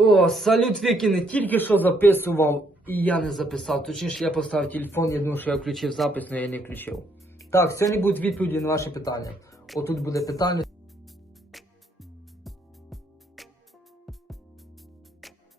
О, салют викине, тільки що записував, і я не записав. Точніше, я поставив телефон, я думав, що я включив запис, але я не включив. Так, сьогодні будуть відповіді на ваші питання. Отут буде питання.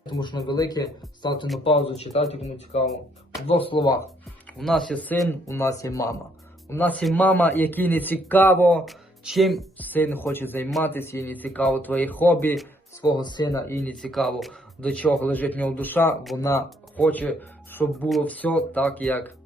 Тому що на велике ставте на паузу, читайте, кому цікаво. У двох словах. У нас є син, у нас є мама. У нас є мама, якій не цікаво, чим син хоче займатися, їй не цікаво твоє хобі свого сина, їй не цікаво, до чого лежить в нього душа. Вона хоче, щоб було все так, як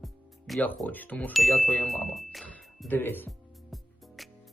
я хочу, тому що я твоя мама. Дивись.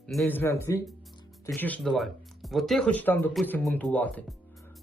Не візьмемо твій, точніше давай. От ти хочеш там, допустимо, монтувати.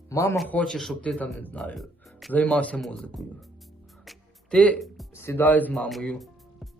Мама хоче, щоб ти там, не знаю, займався музикою. Ти сідаєш з мамою,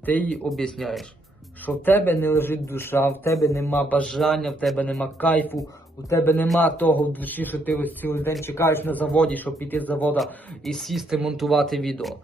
ти їй об'ясняєш, що в тебе не лежить душа, в тебе нема бажання, в тебе нема кайфу, у тебе нема того в душі, що ти ось цілий день чекаєш на заводі, щоб піти з завода і сісти монтувати відео.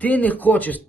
Ти не хочеш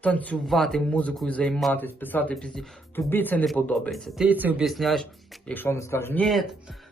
танцювати, музикою займатися, писати пісні. Тобі це не подобається. Ти це об'ясняєш, якщо вона скаже, ні,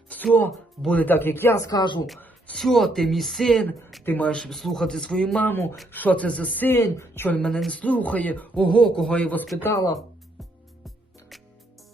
все, буде так, як я скажу. Все, ти мій син, ти маєш слухати свою маму, що це за син, що він мене не слухає, ого, кого я воспитала.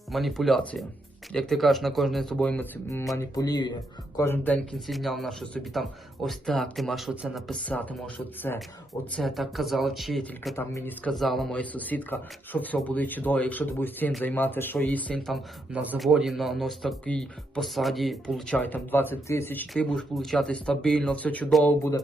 Маніпуляція. Як ти кажеш, на кожен тобою маці- маніпулює, кожен день в кінці дня вона що собі там ось так, ти маєш оце написати, можеш оце, оце так казала вчителька, там мені сказала моя сусідка, що все буде чудово, якщо ти будеш цим займатися, що її син там на заводі, на, на ось такій посаді получає там 20 тисяч, ти будеш получати стабільно, все чудово буде.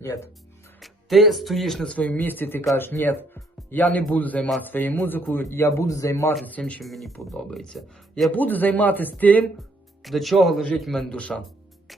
Ні. Ти стоїш на своєму місці, ти кажеш, ні, я не буду займатися своєю музикою, я буду займатися тим, що мені подобається. Я буду займатися тим, до чого лежить в мене душа.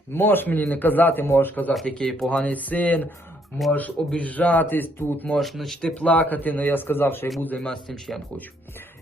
Можеш мені не казати, можеш казати, який поганий син, можеш обіжатись тут, можеш почати плакати, але я сказав, що я буду займатися тим, що я хочу.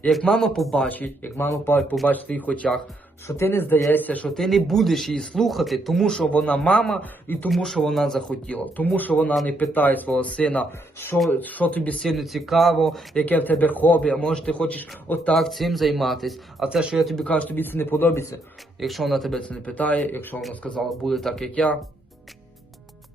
Як мама побачить, як мама побачить в твоїх очах, що ти не здаєшся, що ти не будеш її слухати, тому що вона мама і тому, що вона захотіла, тому що вона не питає свого сина, що, що тобі сину цікаво, яке в тебе хобі, а може ти хочеш отак цим займатися. А це, що я тобі кажу, тобі це не подобається. Якщо вона тебе це не питає, якщо вона сказала, буде так, як я,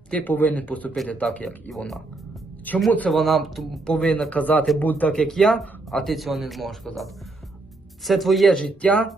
ти повинен поступити так, як і вона. Чому це вона повинна казати будь так, як я, а ти цього не зможеш казати? Це твоє життя,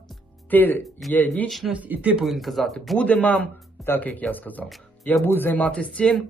ти є лічність, і ти повинен казати, буде мам, так як я сказав. Я буду займатися цим,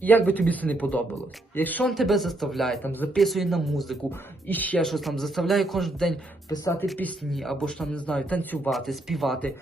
як би тобі це не подобалось. Якщо він тебе заставляє, там записує на музику і ще щось там, заставляє кожен день писати пісні, або ж там, не знаю, танцювати, співати.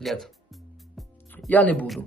Нет. Я не буду.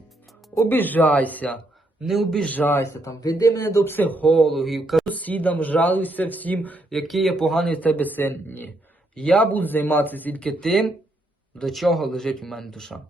Обіжайся, не обіжайся, там, веди мене до психологів, кажу сусідам, жалуйся всім, який я поганий в тебе син. Ні. Я буду займатися тільки тим, до чого лежить у мене душа.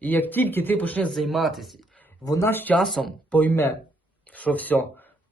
І як тільки ти почнеш займатися, вона з часом пойме, що все,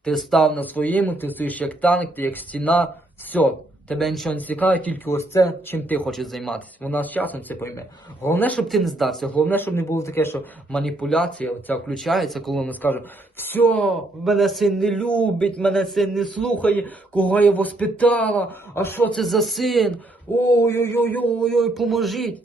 ти став на своєму, ти стоїш як танк, ти як стіна, все, тебе нічого не цікавить, тільки ось це, чим ти хочеш займатися. Вона з часом це пойме. Головне, щоб ти не здався, головне, щоб не було таке, що маніпуляція оця включається, коли вона скаже, все, мене син не любить, мене син не слухає, кого я воспитала, а що це за син? Ой-ой-ой-ой-ой, поможіть.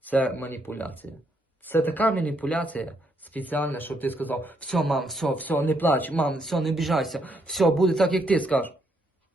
Це маніпуляція. Це така маніпуляція спеціальна, щоб ти сказав, все, мам, все, все, не плач, мам, все, не обіжайся, все, буде так, як ти скажеш.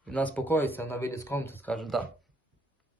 Вона спокоїться, вона вийде з комнати і скаже, да,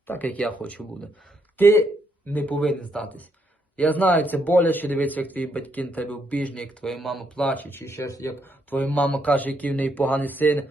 так, як я хочу буде. Ти не повинен здатись. Я знаю, це боляче дивитися, як твої батьки на тебе обіжні, як твоя мама плаче, чи щось, як твоя мама каже, який в неї поганий син.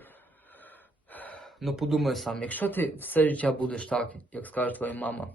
Ну подумай сам, якщо ти все життя будеш так, як скаже твоя мама,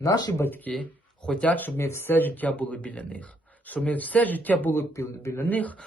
Наші батьки хочуть, щоб ми все життя були біля них. Щоб ми все життя були біля, них.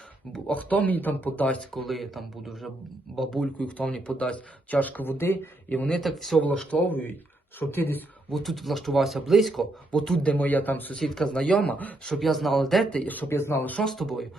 А хто мені там подасть, коли я там буду вже бабулькою, хто мені подасть чашку води, і вони так все влаштовують, щоб ти десь отут влаштувався близько, отут, де моя там сусідка знайома, щоб я знала, де ти, щоб я знала, що з тобою.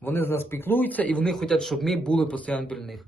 Вони з нас піклуються і вони хочуть, щоб ми були постійно біля них.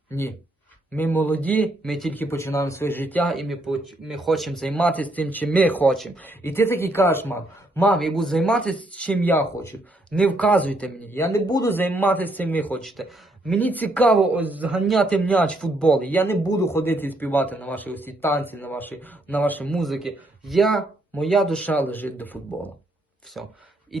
Ні. Ми молоді, ми тільки починаємо своє життя і ми, ми хочемо займатися тим, чим ми хочемо. І ти такий кажеш, мам, мам, я буду займатися чим я хочу. Не вказуйте мені, я не буду займатися чим ви хочете. Мені цікаво зганяти м'яч в футболі. Я не буду ходити і співати на ваші усі танці, на ваші, на ваші музики. Я моя душа лежить до футболу. Все. І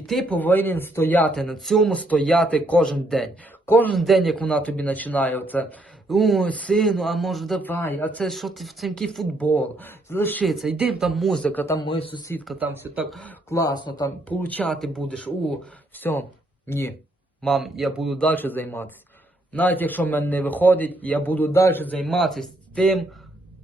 ти повинен стояти на цьому, стояти кожен день. Кожен день, як вона тобі починає оце. Ой, сину, а може давай, а це що ти в цинкий футбол? Залишиться, йди там музика, там моя сусідка, там все так класно, там получати будеш. О, все. Ні. Мам, я буду далі займатися. Навіть якщо в мене не виходить, я буду далі займатися тим,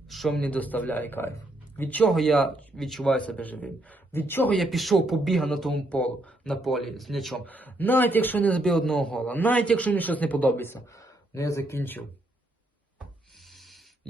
що мені доставляє кайф. Від чого я відчуваю себе живим? Від чого я пішов побігав на тому полу, на полі з м'ячом? Навіть якщо не забив одного гола, навіть якщо мені щось не подобається. Ну я закінчив.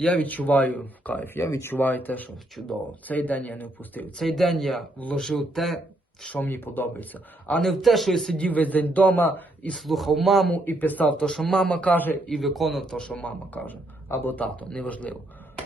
Я відчуваю кайф, я відчуваю те, що чудово. Цей день я не впустив. Цей день я вложив те, що мені подобається. А не в те, що я сидів весь день вдома і слухав маму, і писав те, що мама каже, і виконував те, що мама каже. Або тато, неважливо.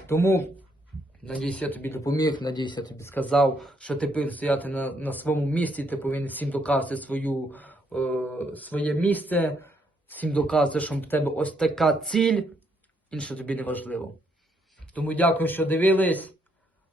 Тому, надіюсь, я тобі допоміг, надіюсь, я тобі сказав, що ти повинен стояти на, на своєму місці, ти повинен всім доказати свою, е, своє місце, всім доказувати, що в тебе ось така ціль, інше тобі не важливо. Тому дякую, що дивились,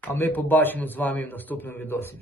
а ми побачимо з вами в наступному відосі.